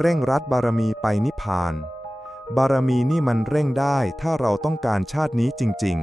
เร่งรัดบารมีไปนิพพาน บารมีนี่มันเร่งได้ถ้าเราต้องการชาตินี้จริง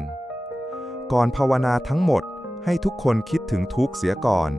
ๆ ก่อนภาวนาทั้งหมดให้ทุกคนคิดถึงทุกเสียก่อน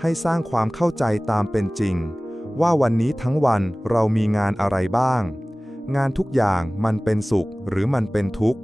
ให้สร้างความเข้าใจตามเป็นจริง ว่าวันนี้ทั้งวันเรามีงานอะไรบ้าง งานทุกอย่างมันเป็นสุขหรือมันเป็นทุกข์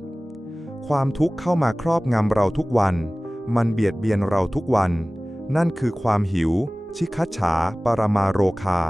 ความทุกข์เข้ามาครอบงำเราทุกวัน มันเบียดเบียนเราทุกวัน นั่นคือความหิว ชิคัจฉา ปรมาโรคา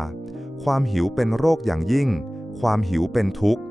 ความหิวเป็นโรคอย่างยิ่ง ความหิวเป็นทุกข์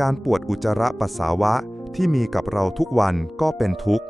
การปวดอุจจาระปัสสาวะที่มีกับเราทุกวันก็เป็นทุกข์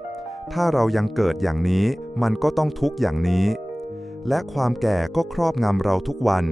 ถ้าเรายังเกิดอย่างนี้มันก็ต้องทุกข์อย่างนี้ และความแก่ก็ครอบงำเราทุกวัน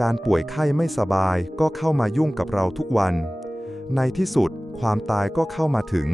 การป่วยไข้ไม่สบายก็เข้ามายุ่งกับเราทุกวัน ในที่สุดความตายก็เข้ามาถึง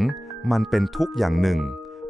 มันเป็นทุกข์อย่างหนึ่ง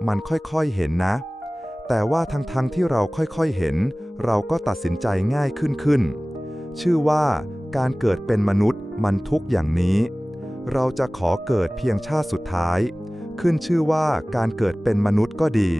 มันค่อยๆเห็นนะ แต่ว่าทั้งๆทที่เราค่อยๆเห็น เราก็ตัดสินใจง่ายขึ้นขึ้น ชื่อว่าการเกิดเป็นมนุษย์มันทุกอย่างนี้ เราจะขอเกิดเพียงชาติสุดท้าย ขึ้นชื่อว่าการเกิดเป็นมนุษย์ก็ดี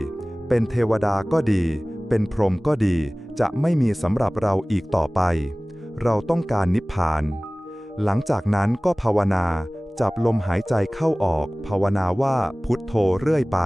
เป็นเทวดาก็ดี เป็นพรหมก็ดี จะไม่มีสำหรับเราอีกต่อไป เราต้องการนิพพาน หลังจากนั้นก็ภาวนา จับลมหายใจเข้าออก ภาวนาว่าพุทโธเรื่อยไป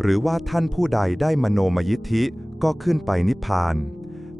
หรือว่าท่านผู้ใดได้มโนมยิทธิก็ขึ้นไปนิพพาน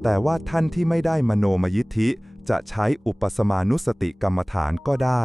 แต่ว่าท่านที่ไม่ได้มโนมยิทธิจะใช้อุปสมานุสติกรรมฐานก็ได้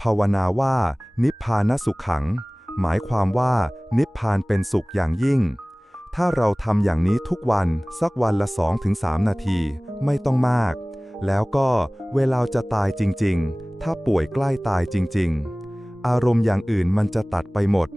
ภาวนาว่า นิพพานสุขขัง หมายความว่านิพพานเป็นสุขอย่างยิ่ง ถ้าเราทำอย่างนี้ทุกวันสักวันละ 2-3 นาที ไม่ต้องมาก แล้วก็เวลาจะตายจริงๆ ถ้าป่วยใกล้ตายจริง ๆ อารมณ์อย่างอื่นมันจะตัดไปหมด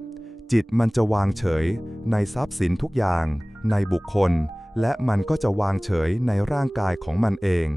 จิตมันจะวางเฉย ในทรัพย์สินทุกอย่าง ในบุคคล และมันก็จะวางเฉยในร่างกายของมันเอง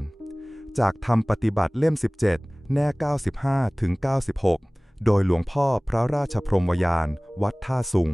จากธรรมปฏิบัติเล่ม 17 แน่ 95 ถึง 96 โดยหลวงพ่อพระราชพรมวยาน วัดท่าสุง